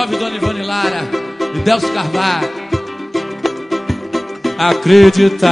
Salve Dona Ivone Lara e Delcio Carvalho. Acreditar,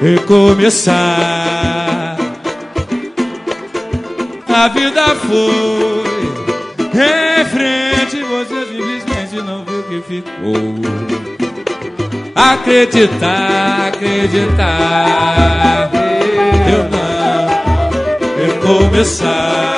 recomeçar. A vida foi em frente, você simplesmente não viu que ficou. Acreditar, acreditar, eu não recomeçar.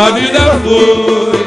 A vida foi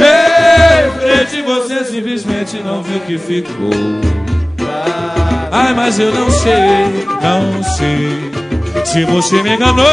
em frente, você simplesmente não viu que ficou. Ai, mas eu não sei, não sei se você me enganou.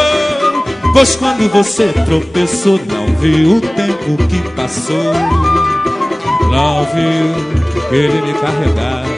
Pois quando você tropeçou, não viu o tempo que passou. Não viu ele me carregava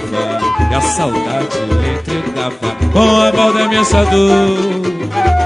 e a saudade lhe entregava com a mão da minha dor.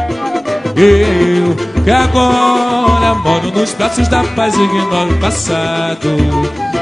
Eu que agora moro nos braços da paz e ignoro o passado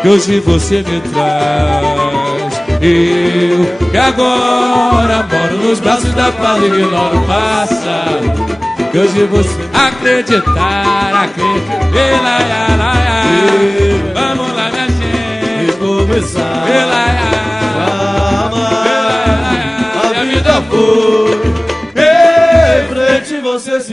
que hoje você me traz. Eu que agora moro nos braços da paz e ignoro o passado que hoje você acreditar, acreditar. Vamos lá, minha gente. Começar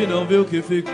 simplesmente não viu que ficou.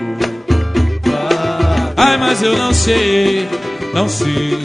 Ai, mas eu não sei, não sei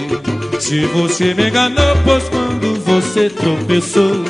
Se você me enganou, pois quando você tropeçou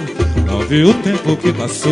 Não viu o tempo que passou.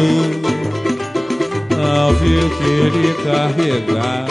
Não viu que ele carregava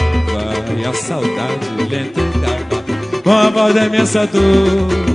E a saudade lhe entregava Com a voz da imensa dor.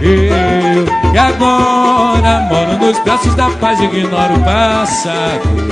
Eu agora moro nos braços da paz Ignoro o passado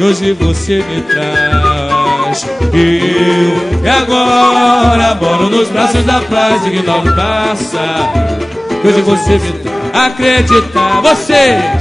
Que hoje você me traz. Eu que agora moro nos braços da paz Ignoro o passado Que hoje você me traz. Acreditar, vocês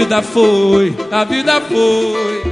vida foi, a vida foi.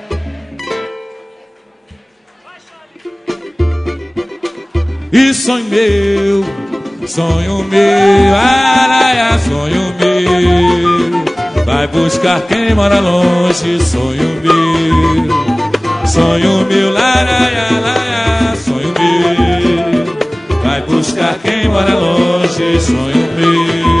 E sonho meu, sonho meu, araia, sonho meu. Vai buscar quem mora longe, sonho meu. Sonho meu, laraia, laia, sonho meu. Vai buscar quem mora longe, sonho meu.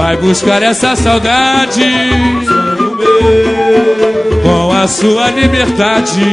Vai buscar essa saudade Sonho meu, com a sua liberdade.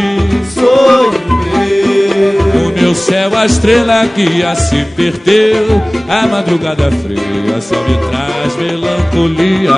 sonho meu, No meu céu a estrela guia se perdeu. A madrugada fria só me traz melancolia.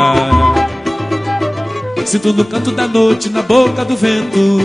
Sinto no canto da noite, na boca do vento.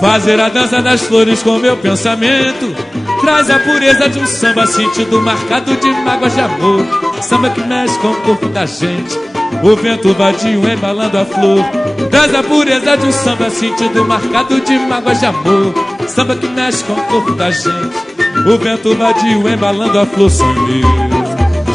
Fazer a dança das flores com meu pensamento. Traz a pureza de um samba sentido marcado de mágoas de amor. Samba que mexe com o corpo da gente. O vento vadio embalando a flor. Traz a pureza de um samba sentido marcado de mágoas de amor. Samba que mexe com o corpo da gente. O vento vadio embalando a flor. Sonho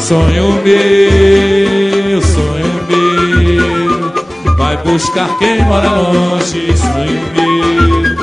meu, sonho meu, sonho meu. Vai buscar quem mora longe. Sonho meu,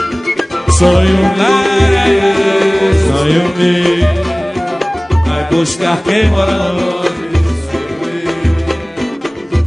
sonho meu, sonho meu. Vai buscar quem mora longe.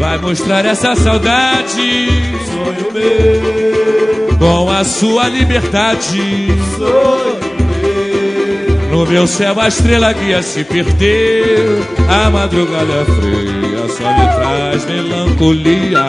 Vai mostrar essa saudade sonho meu, com a sua liberdade. sonho meu, No meu céu a estrela guia se perdeu. A madrugada fria só me traz melancolia.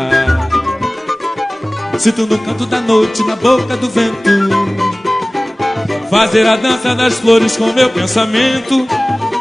Sinto no canto da noite, na boca do vento. Fazer a dança das flores com meu pensamento.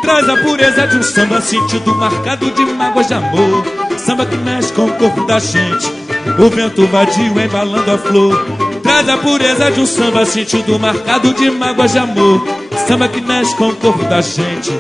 Traz a pureza de um samba sentido marcado de mágoas de amor. Samba que mexe com o corpo da gente. O vento vadio embalando a flor. Traz a pureza de um samba sentido marcado de mágoas de amor. Samba que mexe com o corpo da gente.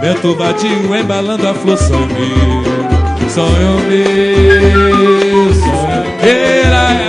Vento vadio embalando a flor. Sonho meu, sonho meu, sonho meu.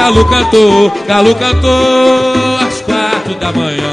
Galo cantou, galo cantou às quatro da manhã.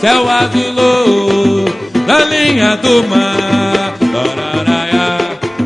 Céu azulou na linha do mar.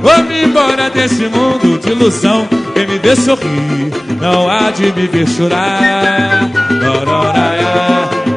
Vou-me embora desse mundo de ilusão. Quem me vê sorrir não há de me ver chorar.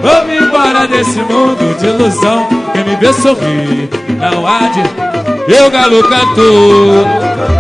Vou-me embora desse mundo de ilusão. Quem me vê sorrir não há de. E o galo cantou.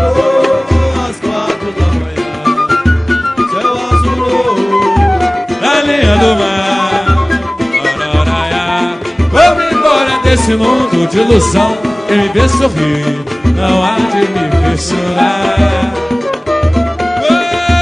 Desse mundo de ilusão. Quem me vê sorrir, não há de me ver chorar.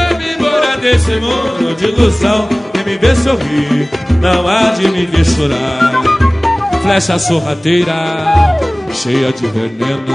Vamos embora desse mundo de ilusão. Quem me vê sorrir, não há de me ver chorar. Flecha sorrateira, cheia de veneno.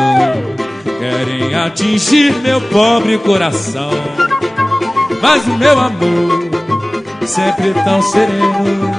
Querem atingir meu pobre coração. Mas o meu amor sempre tão sereno,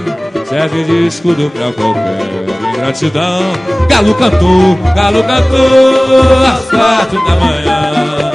serve de escudo pra qualquer ingratidão. Galo cantou, galo cantou às quatro da manhã,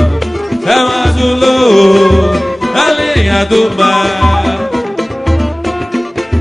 céu azulou na linha do mar.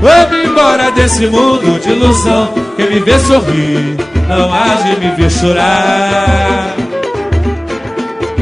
Vou embora desse mundo de ilusão, quem me vê sorrir, não há de me ver chorar.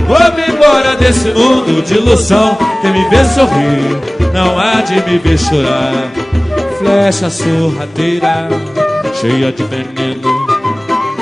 Vou-me embora desse mundo de ilusão Quem me vê sorrir não há de me ver chorar Flecha sorrateira, cheia de veneno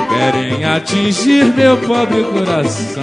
Querem atingir meu pobre coração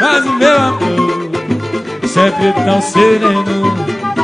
Mas o meu amor, sempre tão sereno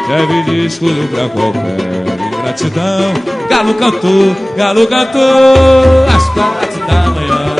Serve de escudo pra qualquer ingratidão Galo cantou, galo cantou Às quatro da manhã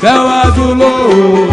céu azulou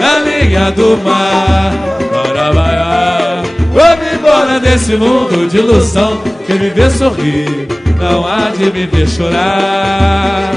na linha do mar. Barabaiá, vou embora desse mundo de ilusão. Quem me vê sorrir, não há de me ver chorar.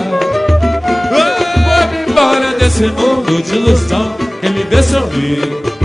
Vou embora desse mundo de ilusão. Quem me vê sorrir,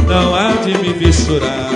não há de me ver chorar.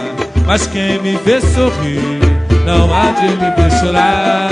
Mas quem me vê sorrir, não há de me ver chorar.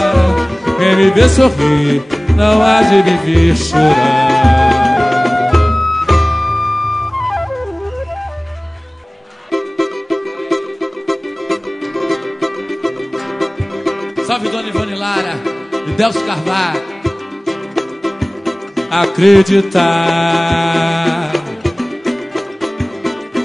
Quem me vê sorrir, não há de me ver chorar. Delcio Carvalho. Acreditar,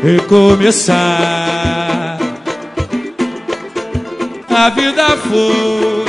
recomeçar. A vida foi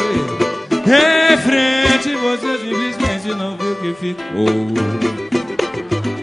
em frente, você simplesmente não viu que ficou.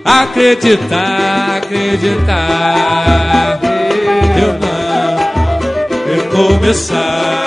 Acreditar, acreditar, eu não recomeçar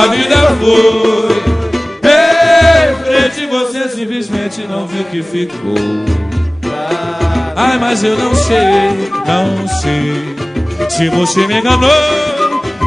a vida foi. Em frente você simplesmente não viu que ficou. Ai, mas eu não sei, não sei se você me enganou.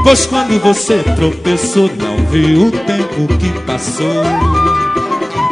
Pois quando você tropeçou, não viu o tempo que passou.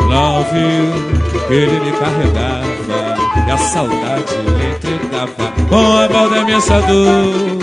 Não viu ele me carregava e a saudade lhe entregava com a balda imensa dor.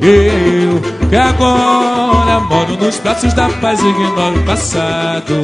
Eu que agora moro nos braços da paz e ignoro o passado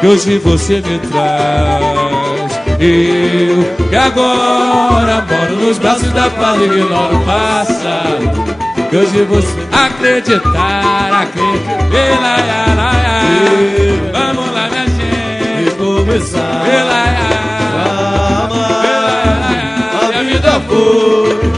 Que hoje você me traz. Eu que agora moro nos braços da paz e ignoro o passado Que hoje você acreditar, acreditar. Vamos lá minha gente. Começar. A minha vida foi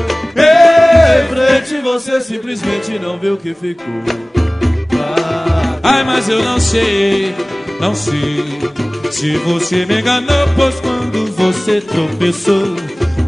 você simplesmente não viu que ficou. Ai, mas eu não sei, não sei se você me enganou, pois quando você tropeçou,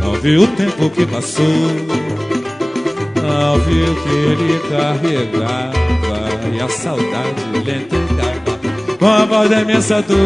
não viu o tempo que passou. Não viu que ele carregava e a saudade lhe entregava com a voz da imensa dor.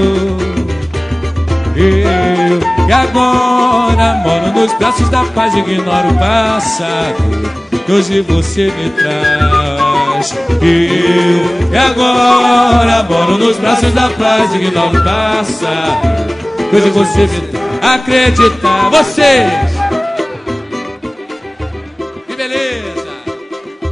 Eu que agora moro nos braços da paz, ignoro o passado que hoje você me traz. Eu e agora moro nos braços da paz, ignoro o passado. Que hoje você me traz. Acreditar, vocês!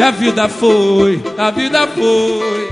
E a vida foi, a vida foi.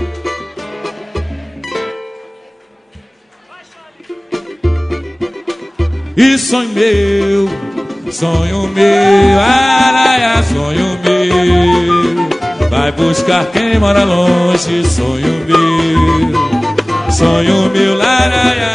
E sonho meu, sonho meu, araia, sonho meu. Vai buscar quem mora longe, sonho meu. Sonho meu, laraia,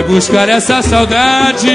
Vai buscar essa saudade,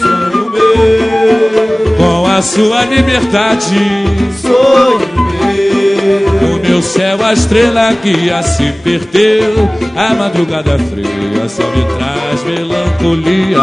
sonho meu. Com a sua liberdade, sonho no meu céu a estrela guia se perdeu. A madrugada fria só me traz melancolia.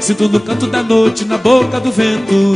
Sinto no canto da noite, na boca do vento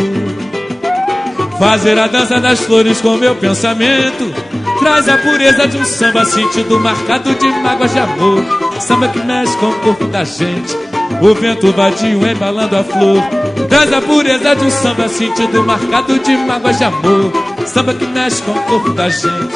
Fazer a dança das flores com meu pensamento. Traz a pureza de um samba sentido marcado de mágoas de amor Samba que mexe com o corpo da gente. O vento vadio embalando a flor. Traz a pureza de um samba sentido marcado de mágoas de amor. Samba que mexe com o corpo da gente.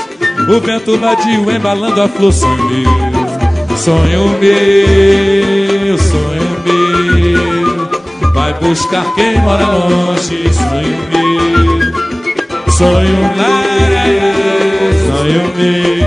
O vento vadio embalando a flor. Sonho meu, sonho meu, sonho meu. Vai buscar quem mora longe. Sonho meu, sonho meu, sonho meu.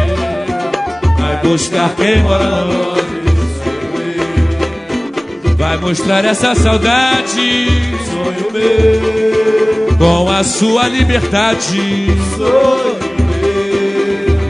Vai buscar quem mora longe Vai mostrar essa saudade. Sonho meu Com a sua liberdade. Sonho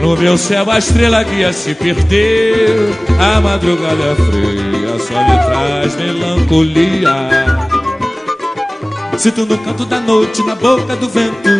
meu No meu céu a estrela guia se perdeu. A madrugada fria só me traz melancolia. Sinto no canto da noite, na boca do vento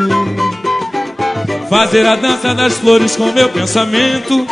Fazer a dança das flores com meu pensamento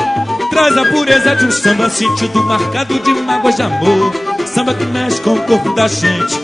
Traz a pureza de um samba sentido marcado de mágoas de amor Samba que mexe com o corpo da gente.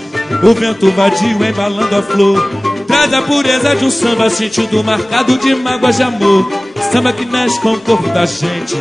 O vento vadio embalando a flor. Traz a pureza de um samba sentido marcado de mágoas de amor. Samba que mexe com o corpo da gente.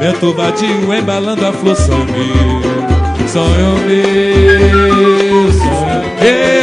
Vento vadio embalando a flor. Sonho meu, sonho meu, sonho meu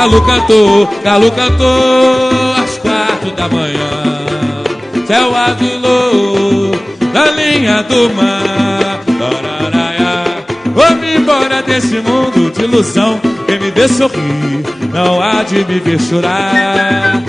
galo cantou, galo cantou Às quatro da manhã. Céu azulou Na linha do mar. Vou-me embora desse mundo de ilusão. Quem me vê sorrir Não há de me ver chorar.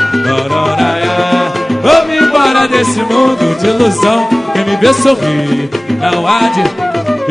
Vou-me embora desse mundo de ilusão. Quem me vê sorrir Não há de...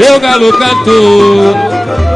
Eu galo cantor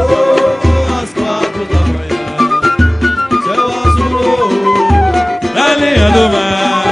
Linha do mar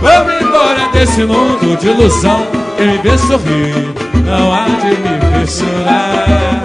Vou-me embora desse mundo de ilusão Quem me vê sorrir Não há de me ver chorar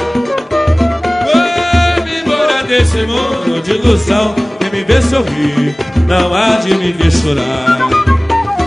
Vou-me embora desse mundo de ilusão Quem me vê sorrir Não há de me ver chorar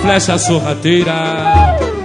Flecha sorrateira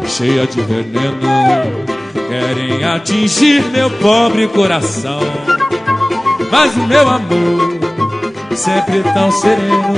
Cheia de veneno Querem atingir meu pobre coração Mas o meu amor Sempre tão sereno.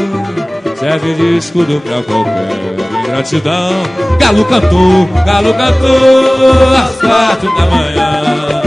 Serve de escudo pra qualquer ingratidão. Galo cantou, galo cantou Às quatro da manhã.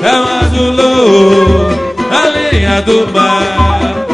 Céu azulou A linha do mar.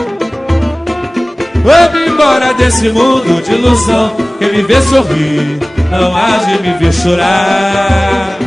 Vou-me embora desse mundo de ilusão. Quem me vê sorrir Não há de me ver chorar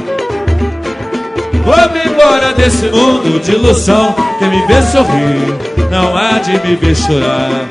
Vou-me embora desse mundo de ilusão Quem me vê sorrir Não há de me ver chorar.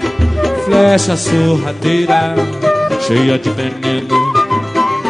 Flecha sorrateira Cheia de veneno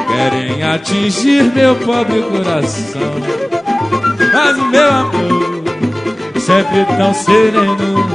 Querem atingir meu pobre coração. Mas o meu amor Sempre tão sereno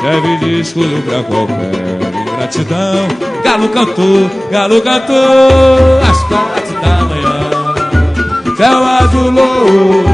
Serve de escudo pra qualquer ingratidão. Galo cantou, galo cantou Às quatro da manhã Céu azulou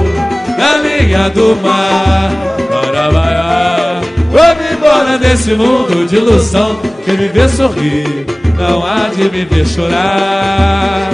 Na linha do mar Marabaiá Vou-me embora desse mundo de ilusão Quem me vê sorrir Não há de me ver chorar.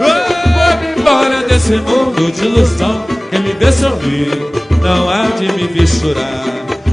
Vou-me embora desse mundo de ilusão Quem me vê sorrir Não há de me ver chorar.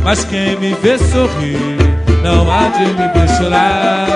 Mas quem me vê sorrir Não há de me ver chorar.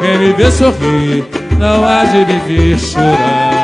Quem me vê sorrir Não há de me ver chorar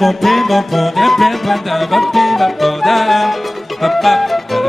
Bom pim bom bom de pim bom da ba pim ba bom da ba ba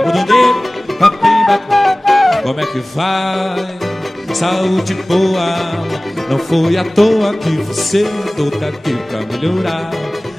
ba de ba pim ba Como é que vai? Saúde boa, não foi à toa que você mudou daqui pra melhorar.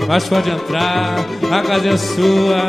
Mas pode entrar, a casa é sua.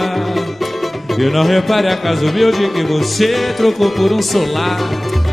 E não repare a casa humilde que você trocou por um solar.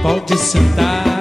Pode sentar,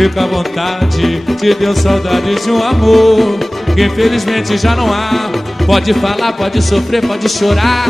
fica à vontade. Te deu saudade de um amor que infelizmente já não há. Pode falar, pode sofrer, pode chorar.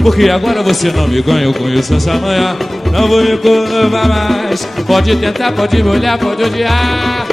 Porque agora você não me ganha, eu conheço essa manhã. Não vou me curvar mais. Pode tentar, pode me olhar, pode odiar.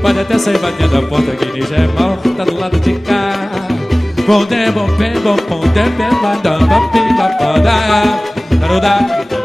Pode até sair batendo a porta que ele já é morta tá do lado de cá. Bom tempo, bom tempo, bom tempo, bom bom tempo, bom tempo, bom tempo,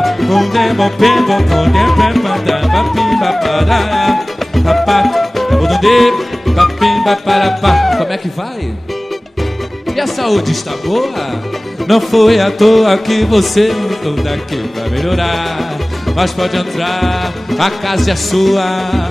Bunde bom pembo bunde pempada papimba para papá Bunde papimba para pá Como é que vai? E a saúde está boa? Não foi à toa que você mudou daqui pra melhorar Mas pode entrar, a casa é sua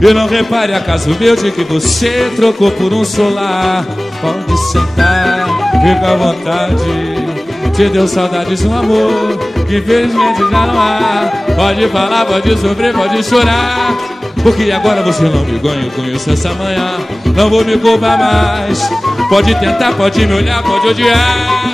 e não repare a casa humilde que você trocou por um solar. Pode sentar, fica à vontade. Te deu saudades um amor infelizmente já não há. Pode falar, pode sofrer, pode chorar. Porque agora você não me ganha, eu conheço essa manhã. Não vou me culpar mais. Pode tentar, pode me olhar, pode odiar.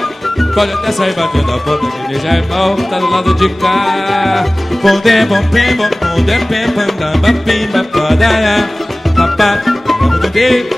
Pode até sair batendo a porta que já é mal, tá do lado de cá. Bom tempo, bom tempo, bom tempo, bam pim, papadaia, papá, vamos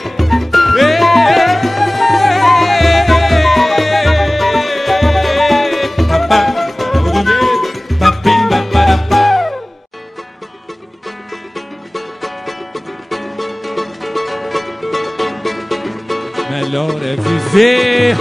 Melhor é viver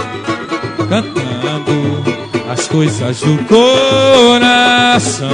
cantando as coisas do coração.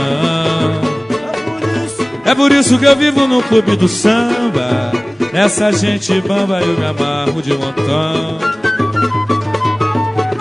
É por isso que eu vivo no clube do samba. Nessa gente bamba eu me amarro de montão.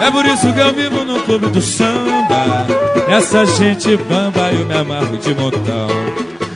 É por isso que eu vivo no clube do samba. Nessa gente bamba eu me amarro de montão.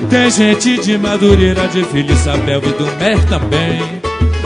Tem gente de Madureira, de Vila Isabel e do Mer também.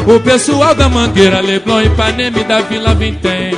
O pessoal da Mangueira, Leblon, Ipanema e da Vila Vintém.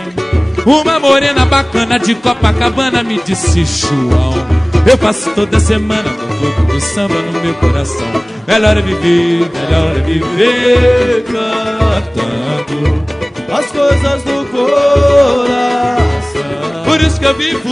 Uma morena bacana de Copacabana me disse, João Eu passo toda semana no clube do samba no meu coração. Melhor é viver, melhor é viver cantando As coisas do coração. Por isso que eu vivo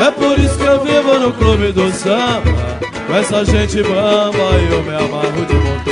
É por isso que eu vivo no clube do samba. Com essa gente bamba eu me amarro de montão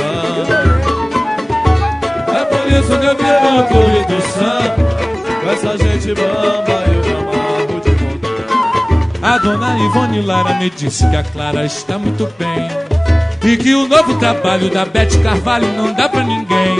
isso que eu vivo no clube do samba com essa gente bamba eu me amarro de montão A dona Ivone Lara me disse que a Clara está muito bem E que o novo trabalho da Bete Carvalho não dá pra ninguém.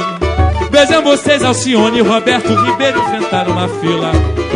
Vejam vocês, Alcione e Roberto Ribeiro enfrentaram uma fila.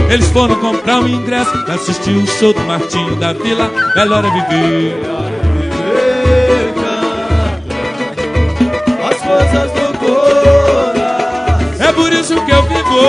Eles foram comprar um ingresso assistir o show do Martinho da Vila Melhor é viver isso que eu vivo.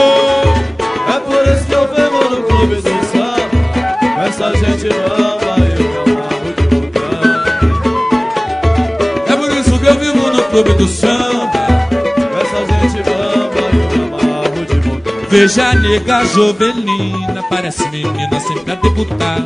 É por isso que eu vivo no clube do samba. Essa gente ama, eu me amarro de montão É por isso que eu vivo no clube do samba. Essa gente ama, eu me amarro de montão Veja a nega jovelina, parece menina sempre a debutar.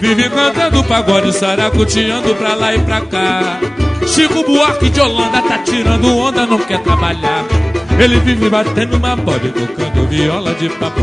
Vive cantando pagode, saracoteando pra lá e pra cá. Chico Buarque de Holanda tá tirando onda, não quer trabalhar ele vive batendo uma bola e tocando viola de papo,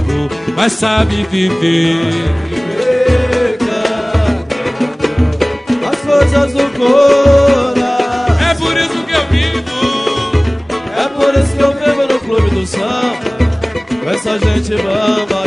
mas sabe viver. As coisas do coração. É por isso que eu vivo. É por isso que eu vivo no clube do samba. Com essa gente bamba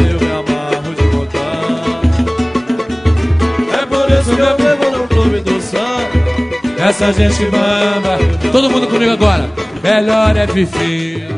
Essa gente bamba. Todo mundo comigo agora. Melhor é viver.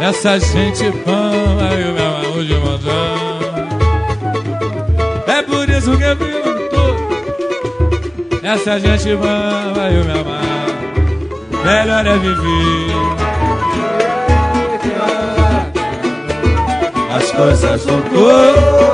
Essa gente fama eu me amarro de montão É por isso que eu vivo tudo Essa gente fama eu me amarro Melhor é viver coisas do coração.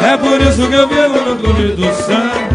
É por isso que eu vivo no clube do samba.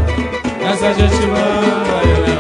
Essa gente me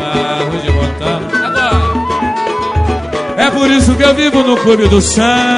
amarro de montão. É por isso que eu vivo no clube do samba.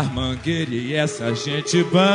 Barmangueira e essa gente bamba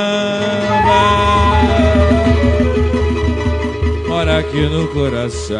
Mora aqui no coração!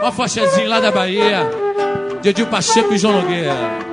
Ó, fachazinho lá da Bahia, Didi Pacheco e João Nogueira.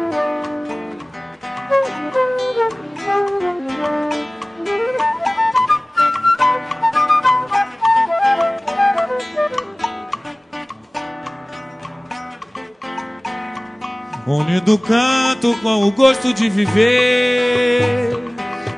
Unido canto com o gosto de viver.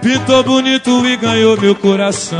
Pintou bonito e ganhou meu coração.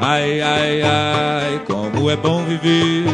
Ai, ai, ai, como é bom viver.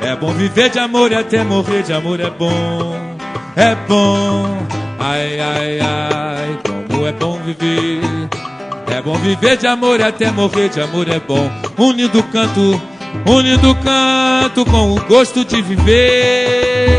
É bom viver de amor e até morrer de amor é bom. É bom, ai, ai, ai, como é bom viver. É bom viver de amor e até morrer de amor é bom. Unido canto Unido canto com o gosto de viver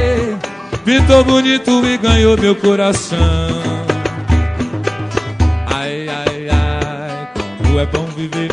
Pintou bonito e ganhou meu coração. Ai, ai, ai, como é bom viver.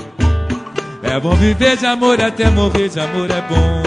É bom viver de amor até morrer de amor é bom.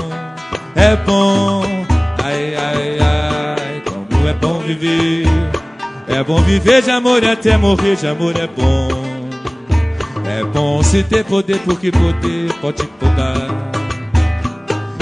É bom, ai, ai, ai, como é bom viver. É bom viver de amor até morrer de amor é bom. É bom se ter poder, porque poder pode podar.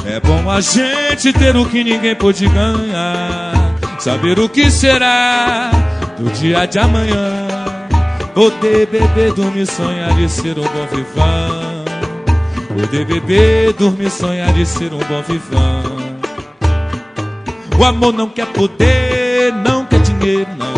É bom a gente ter o que ninguém pode ganhar. Saber o que será do dia de amanhã. Poder beber, dormir, sonhar de ser um bom vivão. Poder beber, dormir, sonhar de ser um bom vivão. O amor não quer poder, não quer dinheiro, não.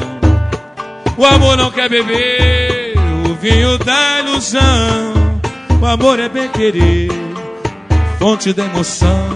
O amor não quer beber o vinho da ilusão. O amor é bem querer fonte da emoção.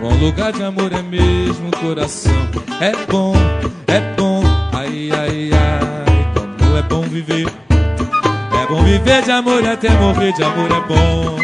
Bom lugar de amor é mesmo o coração. É bom, é bom, ai, ai, ai, como é bom viver. É bom viver de amor e até morrer de amor é bom.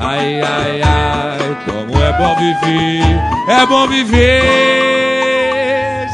Ai, ai, ai, como é bom viver. É bom viver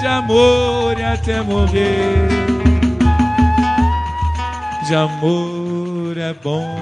de amor e até morrer. De amor é bom.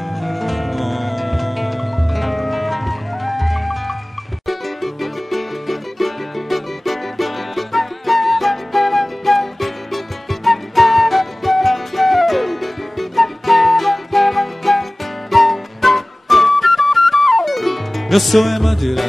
Eu sou é madeira,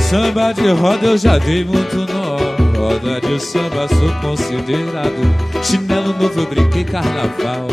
samba de roda eu já dei muito nó. Roda de samba sou considerado. Chinelo novo eu brinquei carnaval,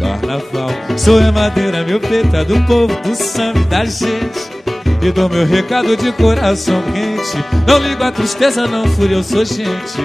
carnaval. Sou é madeira, meu peito é do povo, do samba da gente. E dou meu recado de coração quente. Não ligo a tristeza, não fúria, eu sou gente.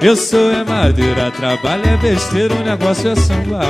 Eu sou é madeira, trabalho é besteira, o negócio é samba.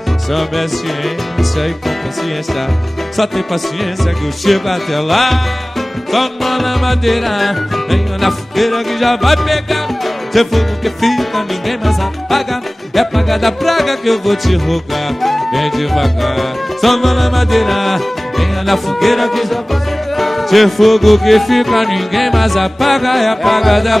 Samba é ciência e com consciência. Só tem paciência que eu chego até lá. Toma na madeira Venha na fogueira que já vai pegar. Se fogo que fica, ninguém mais apaga. É paga da praga que eu vou te rogar. Vem devagar. Toma na madeira Venha na fogueira que já vai pegar. Se fogo que fica, ninguém mais apaga. É a paga da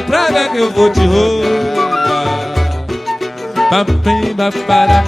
praga que eu vou te rogar. Para Papimba para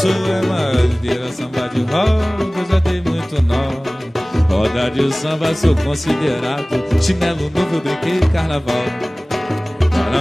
sou é madeira, samba de roda, já dei muito nó Roda de samba sou considerado Chinelo novo brinquei carnaval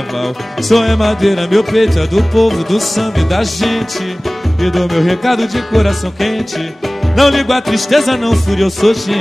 carnaval. Sou é madeira, meu peito é do povo, do samba e da gente. E dou meu recado de coração quente. Não ligo a tristeza, não fúria, eu sou gente.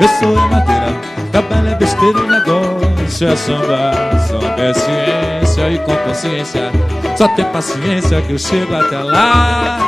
Eu sou é madeira, trabalho é besteira e negócio é samba. Samba é ciência e com consciência. Só tem paciência que eu chego até lá.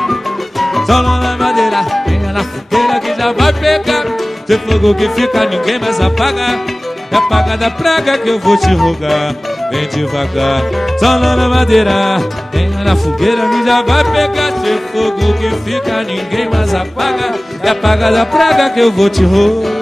Só na madeira, venha na fogueira que já vai pegar. Se fogo que fica, ninguém mais apaga. É apaga da praga que eu vou te rogar. Vem devagar, só na madeira, venha na fogueira já vai pegar. Se fogo que fica, ninguém mais apaga. É apaga da praga que eu vou te rogar.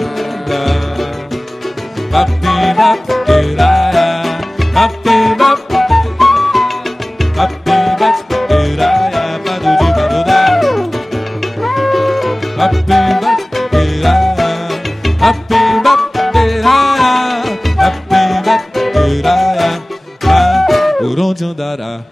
Andará?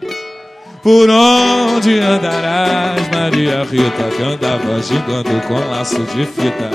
Por onde andarás, Maria Rita, que andava gigando com laço de fita?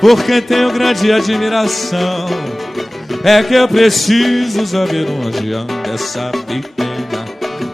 Por quem tenho grande admiração, é que eu preciso saber onde anda essa pequena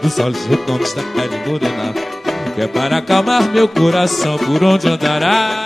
dos olhos redondos da pele morena. Que é para acalmar meu coração, por onde andará?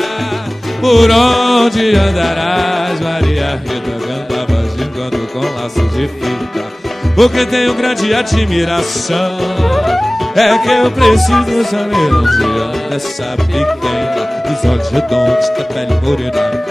Por onde andarás, Maria Rita, que andava gigando com laço de fita? Porque tenho grande admiração. É que eu preciso saber onde anda essa pequena dos olhos redondos da pele morena,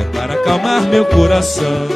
é para acalmar meu coração.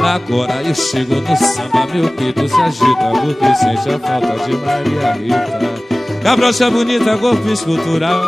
Agora eu chego no samba, meu peito se agita, porque sente a falta de Maria Rita. Cabrocha bonita, corpo escultural.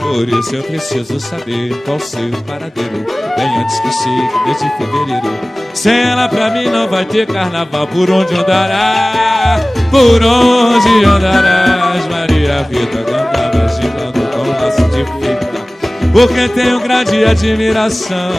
Por isso eu preciso saber qual seu paradeiro Bem antes que chegue desde fevereiro. Sem ela pra mim não vai ter carnaval. Por onde andará? Por onde andarás? Maria Rita cantava gigando com laço de fita. Porque tenho grande admiração.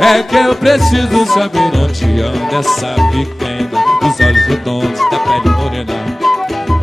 É que eu preciso saber onde anda essa pequena. Dos olhos redondos da pele morena.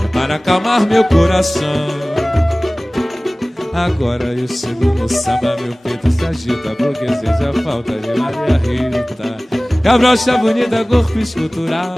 É para acalmar meu coração Agora eu chego no samba, meu peito se agita Porque seja falta de Maria Rita. Cabrocha bonita, corpo escultural.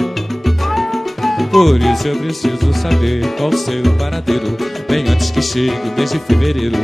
Por isso eu preciso saber qual seu paradeiro Bem antes que chegue o mês de fevereiro.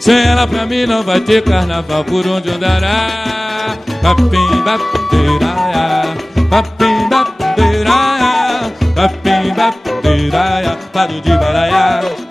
Sem ela pra mim não vai ter carnaval Por onde andará? Papim, bateiraia Papim, bateiraia Papim, bateiraia Paro de baraiar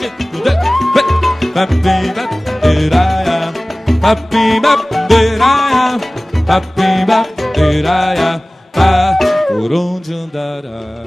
papim bandeiraia, papim bandeiraia, papim bandeiraia, pá, por onde andará?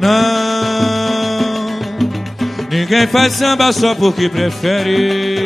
Não, ninguém faz samba só porque prefere.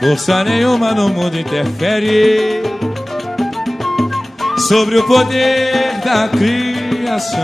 Força nenhuma no mundo interfere sobre o poder da criação.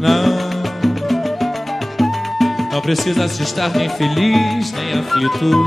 Não, não precisa se estar nem feliz nem aflito,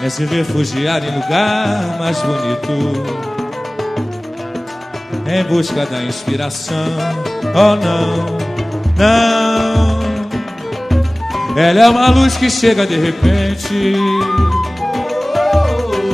nem se refugiar em lugar mais bonito. Em busca da inspiração, oh não, não ela é uma luz que chega de repente.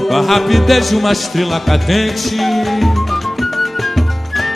Com a rapidez de uma estrela cadente.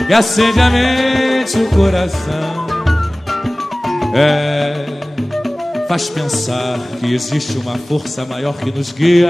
Que acende a mente e o coração. É, faz pensar que existe uma força maior que nos guia.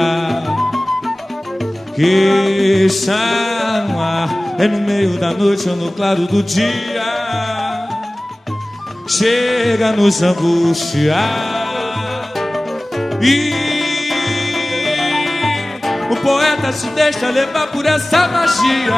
Que está no ar, é no meio da noite ou no claro do dia chega a nos angustiar. E o poeta se deixa levar por essa magia.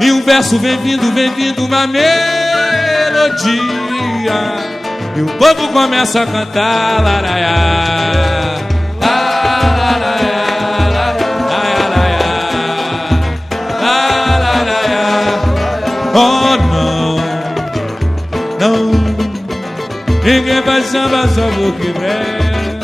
E um verso vem vindo, vem vindo uma melodia. E o povo começa a cantar laraiá. Samba só porque prefere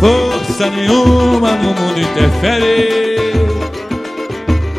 Força nenhuma no mundo interfere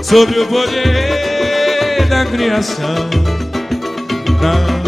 Sobre o poder da criação. Não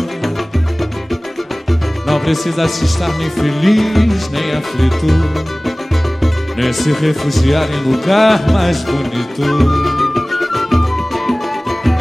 Não precisa se estar nem feliz nem aflito Nem se refugiar em lugar mais bonito.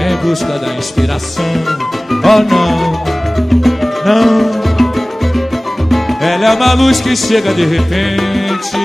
Em busca da inspiração Oh não não, é uma luz que chega de repente.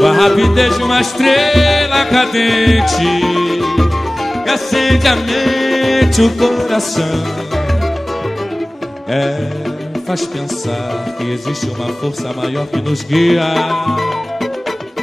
Com a rapidez de uma estrela cadente Que acende a mente, o coração. É, faz pensar que existe uma força maior que nos guia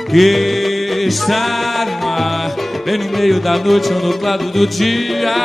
Que está no ar Bem no meio da noite ou no claro do dia.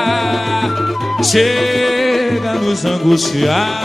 Chega nos angustiar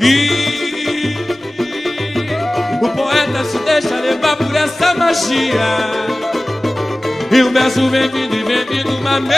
e o poeta se deixa levar por essa magia. E um verso vem vindo e vem vindo uma melodia.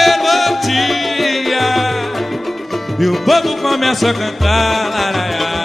E o povo começa a cantar. Laraiá.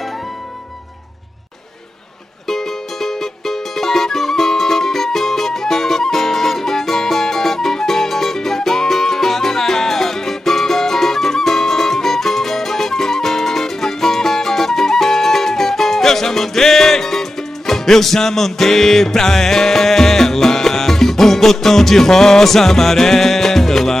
Eu já mandei pra ela um botão de rosa amarela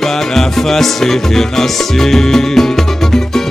para fazer renascer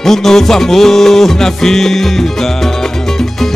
um novo amor na vida.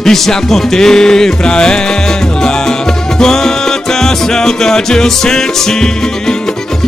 E já contei pra ela quanta saudade eu senti.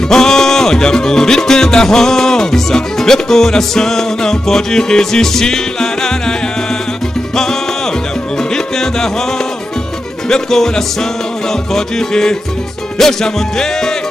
Olha, amor, entenda rosa, meu coração não pode resistir. Meu coração não pode ver. Eu já mandei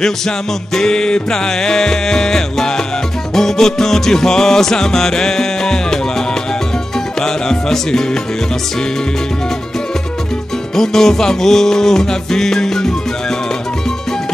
Eu já mandei pra ela Um botão de rosa amarela Para fazer renascer Um novo amor na vida.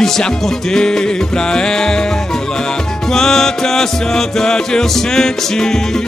E já contei pra ela Quanta saudade eu senti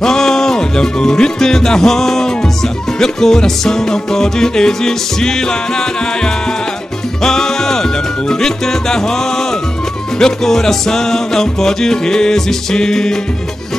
Olha, amor, entenda rosa Meu coração não pode resistir Lararaia Olha, amor, entenda rosa Meu coração não pode resistir.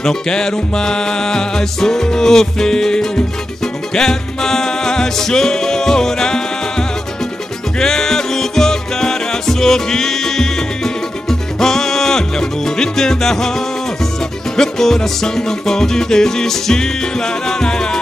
Não quero mais sofrer Não quero mais chorar. Quero voltar a sorrir. Olha, amor, entenda rosa meu coração não pode resistir lararaia.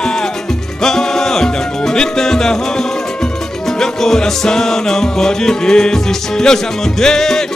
Olha amor, entenda Meu coração não pode resistir Eu já mandei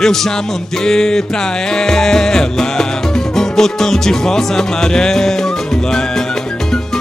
Eu já mandei pra ela Um botão de rosa amarela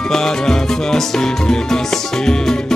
Para fazer renascer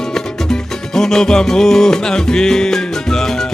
Um novo amor na vida.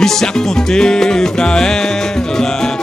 E já contei pra ela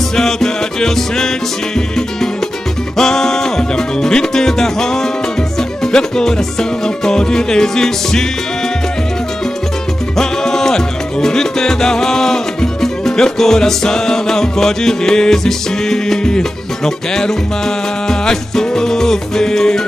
Saudade eu senti. Olha, amor, entenda rosa Meu coração não pode resistir. Olha, amor, entenda rosa Meu coração não pode resistir. Não quero mais sofrer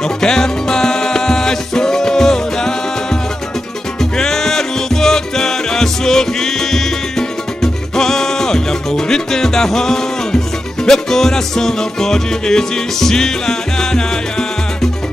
Não quero mais entenda rosa Meu coração não pode resistir.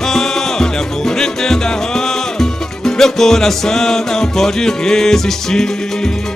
Olha amor, entenda rosa Meu coração não pode resistir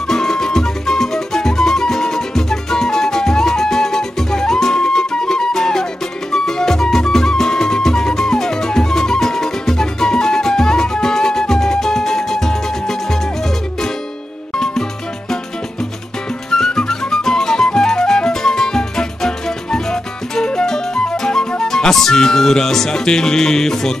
segurança telefonou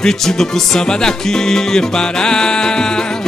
Pedindo pro samba daqui parar.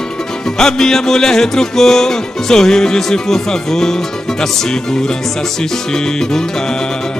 A minha mulher retrucou Sorriu e disse por favor Da segurança se segurar.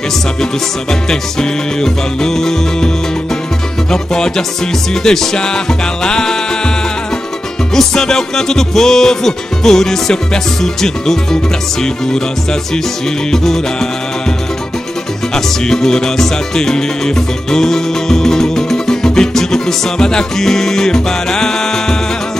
Quem sabe do samba tem seu valor. Não pode assim se deixar calar. O samba é o canto do povo, por isso eu peço de novo pra segurança se segurar. A segurança telefonou Pedindo pro samba daqui parar.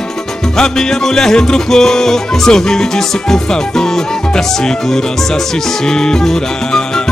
A minha mulher retrucou, sorriu e disse por favor, pra segurança se segurar.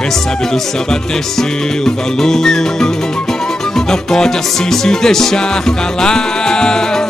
Quem sabe do samba tem seu valor, não pode assim se deixar calar.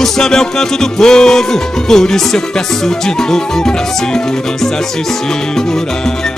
O samba é o canto do povo, por isso eu peço de novo pra segurança se segurar.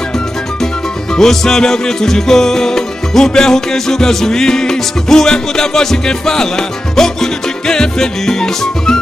O samba é o grito de gol, o berro quem julga é o juiz, o eco da voz de quem fala, orgulho de quem é feliz.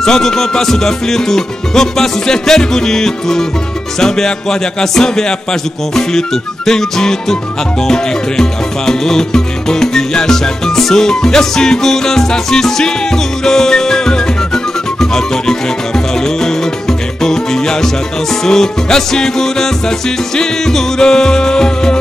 Solta o compasso do aflito, compasso certeiro e bonito. Samba é a corda e a caçamba é a paz do conflito. Tenho dito, a dona encrenca falou, quem bobeia já dançou, e a segurança se segurou. A dona encrenca falou, quem bobeia já dançou, e a segurança se segurou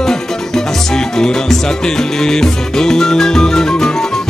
segurança telefonou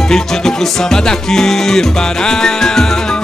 Pedindo pro samba daqui parar.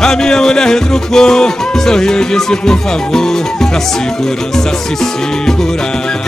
A minha mulher retrucou. Sorriu e disse por favor Pra segurança se segurar.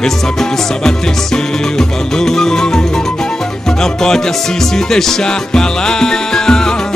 Quem sabe que o samba tem seu valor. Não pode assim se deixar calar.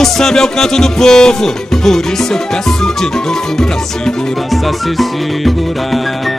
O samba é o canto do povo. Por isso eu peço de novo Pra segurança se segurar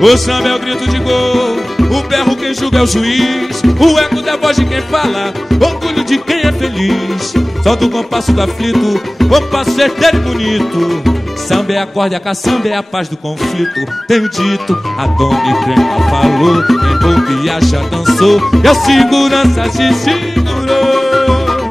o samba é o grito de gol, o berro quem julga é o juiz, o eco da voz de quem fala, orgulho de quem é feliz. Solta o compasso do aflito, compasso certeiro e bonito. Samba é a corda, a caçamba é a paz do conflito. Tenho dito, a dona encrenca falou, quem bobeia já dançou, e a segurança se segurou.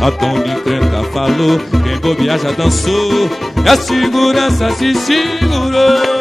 A dona encrenca falou, quem bobeia já dançou, e a segurança se segurou.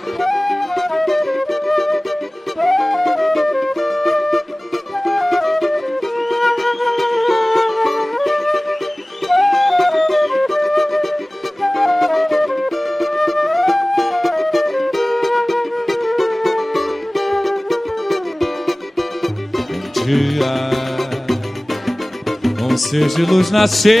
De luz nasceu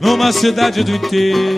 numa cidade do interior.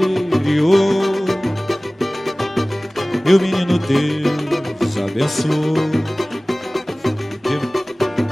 E o menino Deus abençoou.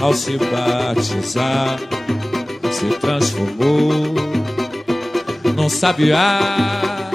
Ao se batizar, se transformou num sabiá,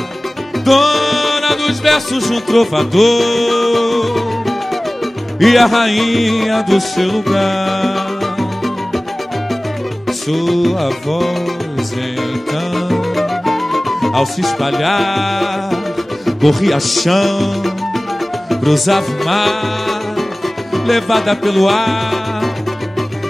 dona dos versos de um trovador e a rainha do seu lugar sua voz então, ao se espalhar, corria chão, cruzava o mar, levada pelo ar,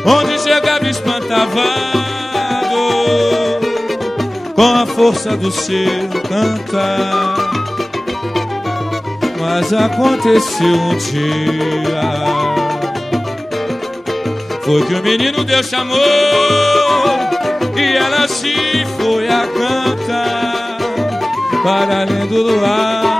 onde chegava espantava com a força do seu cantar. Mas aconteceu um dia foi que o menino Deus chamou se foi a cantar Para além do luar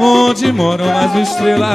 Onde moram as estrelas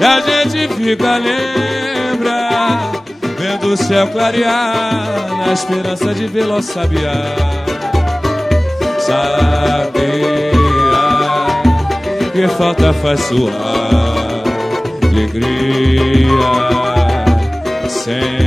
E a gente fica lembra Vendo o céu clarear Na esperança de vê-lo sabiá Sabia Que falta faz sua alegria sem.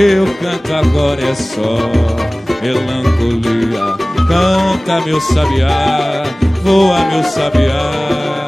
Eu canto agora é só melancolia. Canta meu sabiá, voa meu sabiá.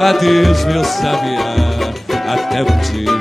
Adeus meu sabiá, até o dia.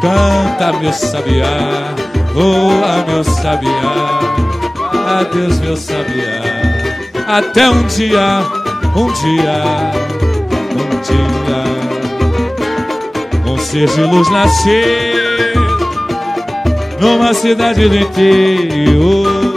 Canta meu sabiá, voa meu sabiá. Adeus meu sabiá, até um dia, um dia, um dia ser de luz nascer numa cidade do interior.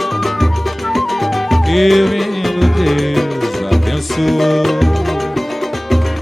E o menino Deus abençoou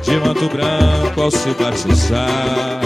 de manto branco ao se batizar,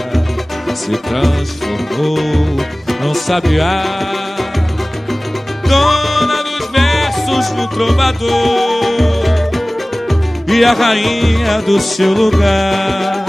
se transformou num sabiá, dona dos versos no trovador e a rainha do seu lugar.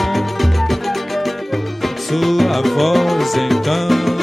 Sua voz então,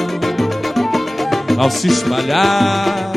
ao se espalhar,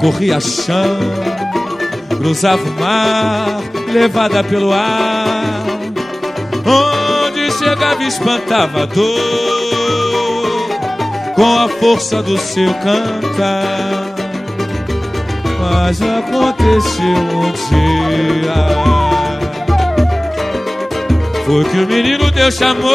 corria chão, cruzava o mar, levada pelo ar, onde chegava espantava a dor, com a força do seu cantar. Mas aconteceu um dia Foi que o menino Deus chamou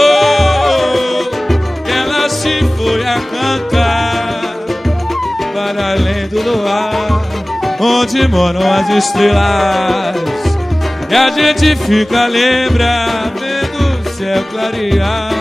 Ela se foi a cantar além do luar Onde moram as estrelas E a gente fica lembra Vendo o céu clarear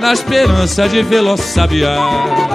Na esperança de vê-lo sabiar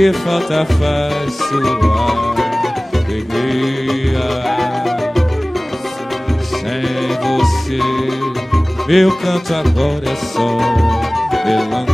que falta faz sua alegria. Sem você, meu canto agora é só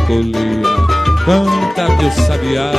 Canta, meu sabiá,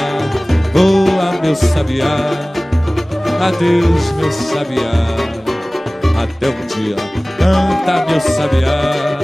voa, meu sabiá. Adeus, meu sabiá, até um dia. Canta, meu sabiá,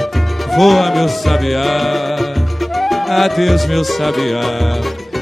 voa, meu sabiá. Adeus, meu sabiá,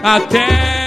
até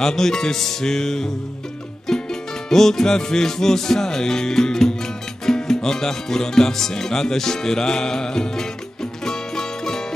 Anoiteceu, outra vez vou sair, andar por andar sem nada esperar,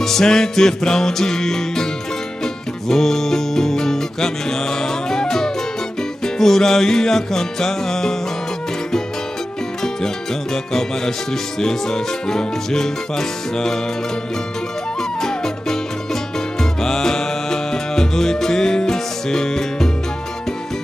sem ter pra onde ir, vou caminhar por aí a cantar, tentando acalmar as tristezas por onde eu passar.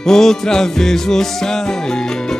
Outra vez vou sair,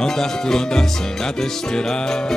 andar por andar sem nada esperar,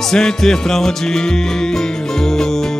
sem ter pra onde ir, vou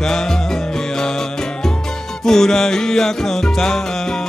caminhar por aí a cantar,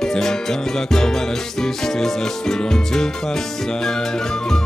tentando acalmar as tristezas por onde eu passar.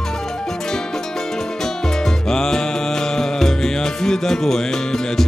Vida boêmia de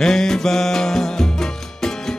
em bar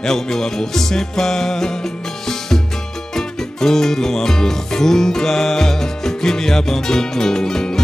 é o meu amor sem paz. Por um amor vulgar que me abandonou.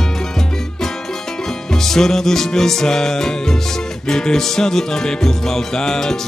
Chorando os meus ais me deixando também por maldades.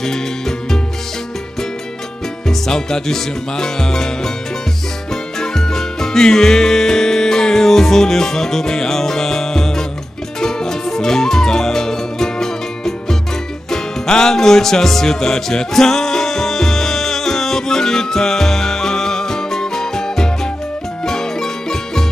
Saudades demais. E eu vou levando minha alma aflita. A noite, a cidade é tão bonita.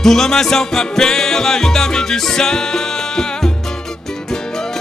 Do Lamazel Capela e da Mediçá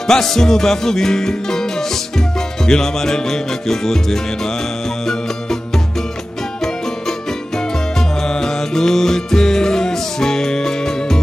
Passo no Bar Luiz E na amarelinha que eu vou terminar. Anoiteceu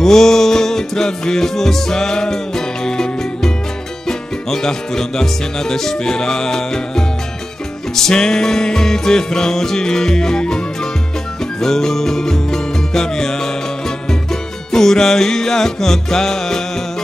Outra vez vou sair Andar por andar sem nada esperar. Sem ter pra onde ir Vou caminhar por aí a cantar.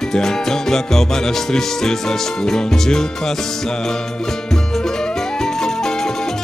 Tentando acalmar as tristezas por onde eu passar.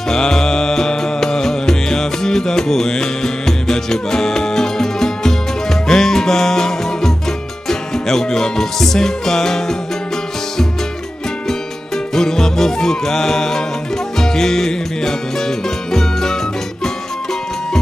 A minha vida boêmia de bar Em bar é o meu amor sem paz por um amor vulgar que me abandonou,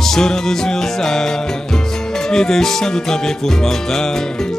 chorando os meus ais, me deixando também por maldade,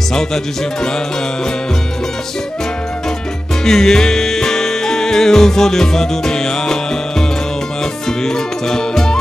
saudade demais. E eu vou levando minha alma aflita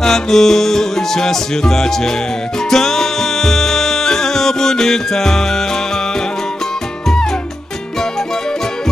a noite, a cidade é tão bonita.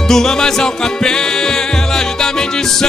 Do Lamas ao Capela e da Mendiçã,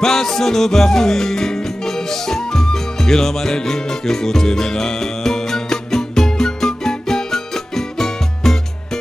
passando o Bar Luiz e na amarelinha que eu vou terminar.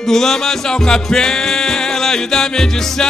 do Lamas ao Capela e da Medição.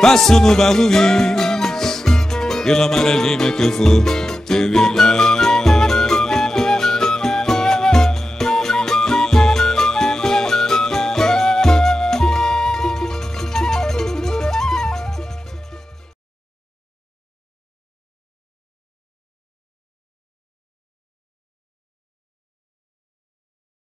Passo no Bar Luiz, pela amarelinha que eu vou terminar.